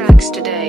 tracks today.